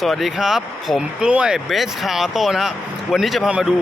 สวัสดีครับ ผมกล้วยเบสคาร์โต้นะฮะวันนี้จะพามาดู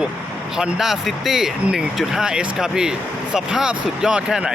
Honda City 1.5S ครับพี่ สภาพสุดยอดแค่ไหน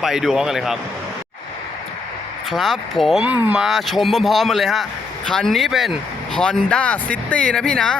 ไปดูพร้อมกันเลยครับ ครับผมมาชมพร้อมๆกันเลยฮะ คันนี้เป็น Honda City นะพี่นะ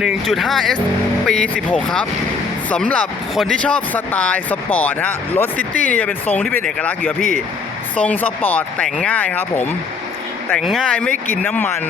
1.5S ปี 16 ครับสำหรับคนที่ชอบสไตล์สปอร์ตฮะ รถ City นี่จะเป็นทรงที่เป็นเอกลักษณ์อยู่พี่ ทรงสปอร์ตแต่งง่ายครับผม แต่งง่ายไม่กินน้ำมัน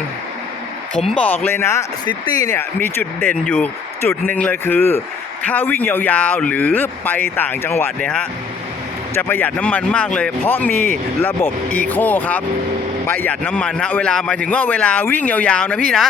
ผมบอกเลยนะซิตี้เนี่ยมีจุดเด่นอยู่จุดหนึ่งเลยคือ ถ้าวิ่งยาวๆ หรือไปต่างจังหวัดเนี่ยฮะ จะประหยัดน้ำมันมากเลย เพราะมีระบบอีโคครับ ประหยัดน้ำมันฮะ เวลาหมายถึงว่าเวลาวิ่งยาวๆ นะพี่นะ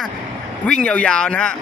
วิ่งยาวๆ นะฮะ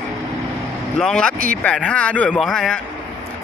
รองรับ e85 ด้วยบอกให้ฮะ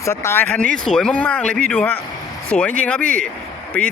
สไตล์คันนี้สวยมากๆ เลยพี่ดูฮะ สวยจริงครับพี่ ปี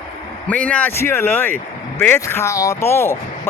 16 ไม่น่าเชื่อเลยเบสคาร์ออโต้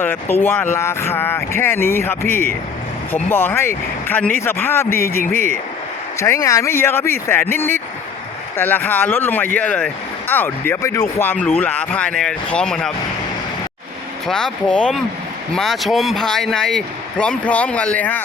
เปิดตัวราคาแค่นี้ครับพี่ ผมบอกให้คันนี้สภาพดีจริงพี่ ใช้งานไม่เยอะครับพี่แสนนิดๆ แต่ราคาลดลงมาเยอะเลย อ้าว เดี๋ยวไปดูความหรูหราภายในพร้อมกันครับ ครับผมมาชมภายในพร้อมๆกันเลยฮะ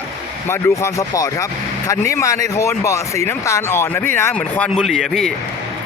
มาดูความสปอร์ตครับ คันนี้มาในโทนเบาะสีน้ำตาลอ่อนนะพี่นะ เหมือนควันบุหรี่อะพี่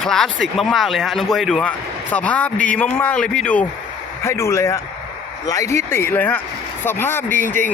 คลาสสิกมากๆเลยฮะน้องกุ้ยให้ดูฮะ สภาพดีมากๆเลยพี่ดู ให้ดูเลยฮะ ไร้ที่ติเลยฮะ สภาพดีจริง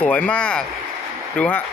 สวยมาก ดูฮะ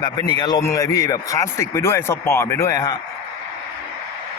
แบบเป็นอีกอารมณ์นึงเลยพี่แบบคลาสสิกไปด้วย สปอร์ตไปด้วยฮะ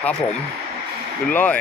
ครับผม ดูเลย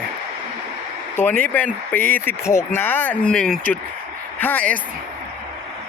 ตัวนี้เป็นปี 16 นะ 1.5S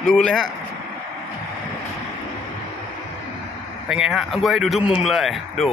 ดูเลยฮะ เป็นไงฮะอังกูให้ดูทุกมุมเลย ดู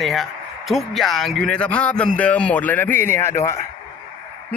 นี่ฮะทุกอย่างอยู่ในสภาพเดิมๆหมดเลยนะพี่นี่ฮะดูฮะ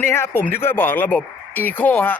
นี่ฮะปุ่มที่ก้อยบอกระบบ Eco ฮะ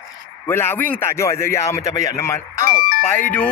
เวลาวิ่งต่างจังหวัดยาวๆมันจะประหยัดน้ำมันเอ้าไปดู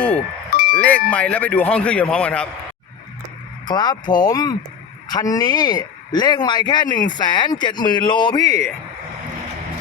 เลขใหม่แล้วไปดูห้องเครื่องยนต์พร้อมกันครับ ครับผมคันนี้เลขใหม่แค่หนึ่งแสนเจ็ดหมื่นโลพี่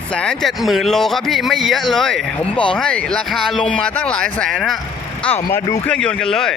แสนเจ็ดหมื่นโลครับพี่ไม่เยอะเลย ผมบอกให้ราคาลงมาตั้งหลายแสนฮะอ้าวมาดูเครื่องยนต์กันเลย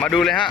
มาดูเลยฮะ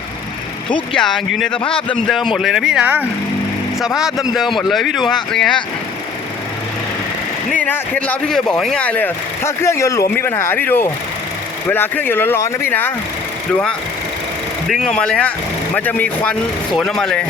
ทุกอย่างอยู่ในสภาพเดิมๆหมดเลยนะพี่นะ สภาพเดิมๆหมดเลยพี่ดูฮะเป็นไงฮะนี่นะเคล็ดลับที่เคยบอกง่ายๆเลย ถ้าเครื่องยนต์หลวมมีปัญหาพี่ดู เวลาเครื่องยนต์ร้อนๆนะพี่นะ ดูฮะดึงออกมาเลยฮะ มันจะมีควันสวนออกมาเลย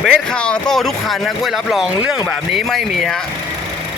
เบสคาร์ออโต้ทุกคันนะกล้วยรับรองเรื่องแบบนี้ไม่มีฮะ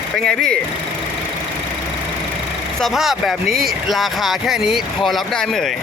เป็นไงพี่ สภาพแบบนี้ราคาแค่นี้พอรับได้ไหมเอ่ย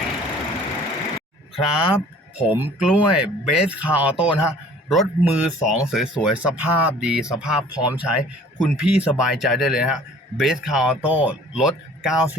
ครับ ผมกล้วยเบสคาร์ออโต้นะฮะรถมือสองสวยๆ สภาพดีสภาพพร้อมใช้ คุณพี่สบายใจได้เลยนะฮะเบสคาร์ออโต้ลด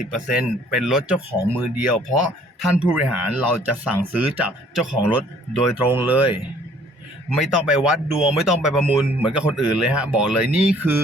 90%เป็นรถเจ้าของมือเดียว เพราะท่านผู้บริหารเราจะสั่งซื้อจากเจ้าของรถโดยตรงเลย ไม่ต้องไปวัดดวง ไม่ต้องไปประมูลเหมือนกับคนอื่นเลยฮะ บอกเลยนี่คือ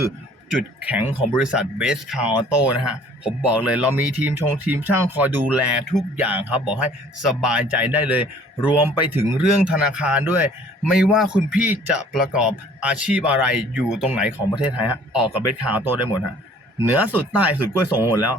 จุดแข็งของบริษัท Base Car Auto นะฮะ ผมบอกเลยเรามีทีมชงทีมช่างคอยดูแลทุกอย่างครับ บอกให้สบายใจได้เลย รวมไปถึงเรื่องธนาคารด้วย ไม่ว่าคุณพี่จะประกอบอาชีพอะไรอยู่ตรงไหนของประเทศไทยฮะ ออกกับ Base Car Auto ได้หมดฮะ เหนือสุดใต้สุดกล้วยส่งหมดแล้ว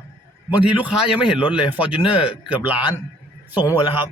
บางทีลูกค้ายังไม่เห็นรถเลย Fortuner เกือบล้าน ส่งหมดแล้วครับ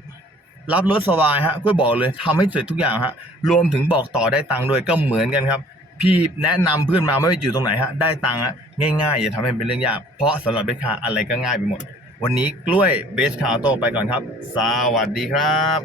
รับรถสบายฮะก็บอกเลยทำให้เสร็จทุกอย่างฮะ รวมถึงบอกต่อได้ตังค์ด้วยก็เหมือนกันครับ พี่แนะนำเพื่อนมาไม่ว่าอยู่ตรงไหนฮะได้ตังค์ฮะง่ายๆอย่าทำให้มันเป็นเรื่องยาก เพราะสำหรับเบสคาร์อะไรก็ง่ายไปหมด วันนี้กล้วยเบสคาร์โตไปก่อนครับ สวัสดีครับ